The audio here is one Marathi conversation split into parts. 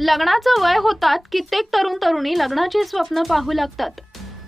लग्नाचं वय होतात कित्येक तरुण तरुणी लग्नाची स्वप्न पाहू लागतात.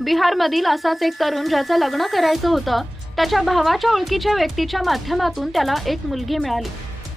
बिहारमधील असाच एक तरुण ज्याचं लग्न करायचं होतं त्याच्या भावाच्या ओळखीच्या व्यक्तीच्या माध्यमातून त्याला एक मुलगी मिळाली.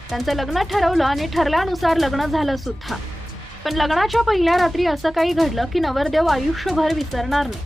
त्यांचं लग्न ठरवलं आणि ठरल्यानुसार लग्न झालं सुद्धा. पण लग्नाच्या पहिल्या रात्री असं काही घडलं की नवरदेव आयुष्यभर विसरणार नाही.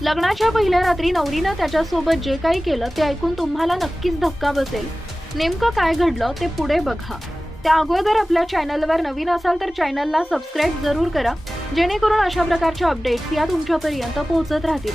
लग्नाच्या पहिल्या रात्री नवरीनं त्याच्यासोबत जे काही केलं ते ऐकून तुम्हाला नक्कीच धक्का बसेल. नेमकं काय घडलं ते पुढे बघा. त्या अगोदर आपल्या चॅनलवर नवीन असाल तर चॅनलला सबस्क्राईब जरूर करा जेणेकरून अशा प्रकारच्या अपडेट्स या तुमच्यापर्यंत पोहोचत राहतील.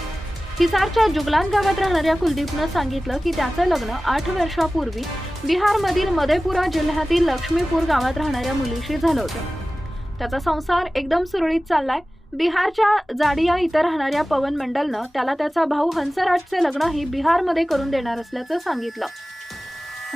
हिसारच्या जुगलान गावात राहणाऱ्या कुलदीपनं सांगितलं की त्याचं लग्न आठ वर्षापूर्वी बिहारमधील मधेपुरा जिल्ह्यातील लक्ष्मीपूर गावात राहणाऱ्या मुलीशी झालं होतं. त्याचा संसार एकदम सुरळीत चाललाय. बिहारच्या जाडिया इथं राहणाऱ्या पवन मंडलनं त्याला त्याचा भाऊ हंसराजचे लग्नही बिहारमध्ये करून देणार असल्याचं सांगितलं.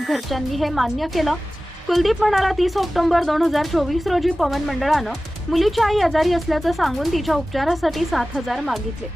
घरच्यांनी हे मान्य केलं. कुलदीप म्हणाला तीस ऑक्टोबर दोन हजार चोवीस रोजी पवन मंडळानं मुलीची आई आजारी असल्याचं सांगून तिच्या उपचारासाठी सात हजार मागितले.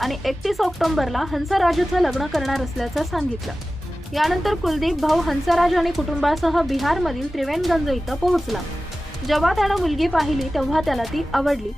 आणि एकतीस ऑक्टोबरला हंसराजचं लग्न करणार असल्याचं सांगितलं. यानंतर कुलदीप भाऊ हंसराज आणि कुटुंबासह बिहारमधील त्रिवेणगंज इथं पोहोचला. जेव्हा त्यानं मुलगी पाहिली तेव्हा त्याला ती आवडली.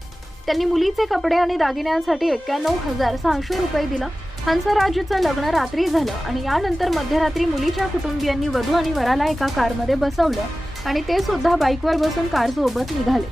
त्यांनी मुलीचे कपडे आणि दागिन्यांसाठी एक्क्याण्णव हजार सहाशे रुपये दिलं. हंसराजचं लग्न रात्री झालं आणि यानंतर मध्यरात्री मुलीच्या कुटुंबियांनी वधू आणि वराला एका कारमध्ये बसवलं आणि ते सुद्धा बाईकवर बसून कार सोबत निघाले.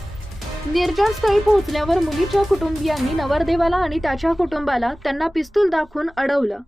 निर्जन स्थळी पोहोचल्यावर मुलीच्या कुटुंबियांनी नवरदेवाला आणि त्याच्या कुटुंबाला त्यांना पिस्तूल दाखवून अडवलं.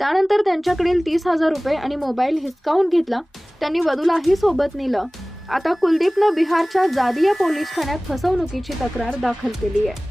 त्यानंतर त्यांच्याकडील तीस हजार रुपये आणि मोबाईल हिसकावून घेतला. त्यांनी वधूलाही सोबत नेलं. आता कुलदीपनं बिहारच्या जादिया पोलीस ठाण्यात फसवणुकीची तक्रार दाखल केली आहे.